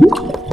you